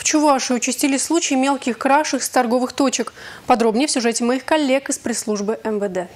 В Чувашии участились случаи мелких краж с торговых точек. Подробнее в сюжете моих коллег из пресс-службы МВД.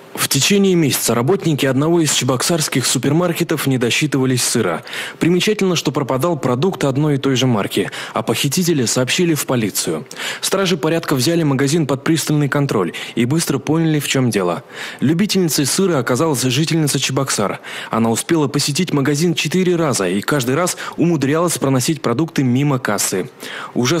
Течение месяца работники одного из чебоксарских супермаркетов не досчитывались сыра. Примечательно, что пропадал продукт одной и той же марки, а похитители сообщили в полицию. Стражи порядка взяли магазин под пристальный контроль и быстро поняли, в чем дело. Любительницей сыра оказалась жительница Чебоксар. Она успела посетить магазин четыре раза и каждый раз умудрялась проносить продукты мимо кассы. Уже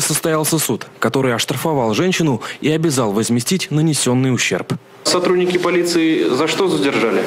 состоялся суд, который оштрафовал женщину и обязал возместить нанесенный ущерб. Сотрудники полиции за что задержали?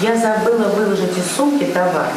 Я забыла выложить из сумки товар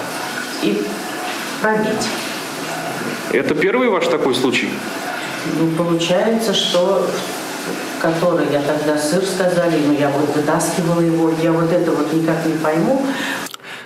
и пробить. Это первый ваш такой случай? Ну, получается, что который я тогда сыр сказали, но я вот вытаскивала его, я вот это вот никак не пойму.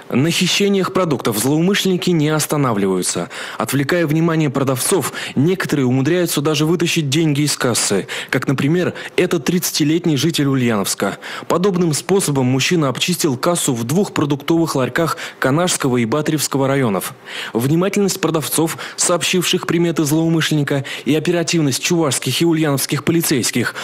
На хищениях продуктов злоумышленники не останавливаются. Отвлекая внимание продавцов, некоторые умудряются даже вытащить деньги из кассы. Как, например, этот 30-летний житель Ульяновска. Подобным способом мужчина обчистил кассу в двух продуктовых ларьках Канашского и Батревского районов. Внимательность продавцов, сообщивших приметы злоумышленника, и оперативность чувашских и ульяновских полицейских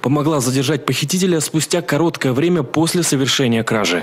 помогла задержать похитителя спустя короткое время после совершения кражи.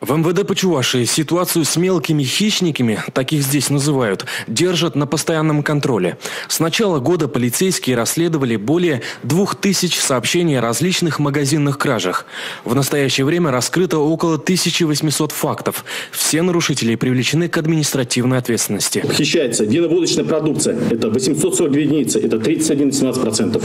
В МВД Почувашии ситуацию с мелкими хищниками, таких здесь называют, держат на постоянном контроле. С начала года полицейские расследовали более 2000 сообщений о различных магазинных кражах. В настоящее время раскрыто около 1800 фактов. Все нарушители привлечены к административной ответственности. Хищается виноводочная продукция, это 842 единицы, это 31-17%.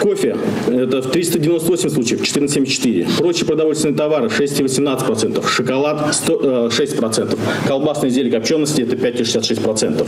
Кофе, это в 398 случаев, 14,74. Прочие продовольственные товары, 6,18% шоколад 100, 6%, э, колбасные изделия копчености это 5,66%.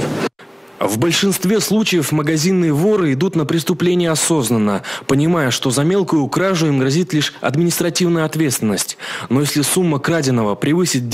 В большинстве случаев магазинные воры идут на преступление осознанно, понимая, что за мелкую кражу им грозит лишь административная ответственность. Но если сумма краденого превысит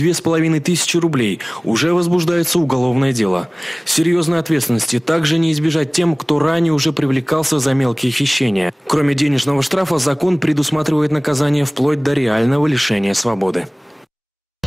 тысячи рублей, уже возбуждается уголовное дело. Серьезной ответственности также не избежать тем, кто ранее уже привлекался за мелкие хищения. Кроме денежного штрафа, закон предусматривает наказание вплоть до реального лишения свободы.